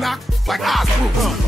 knock like Oz.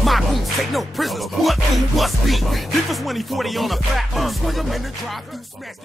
My goons take no prisoners. What fool must be? Keep us 2040 on a Swing Swing 'em in the drive through, smash.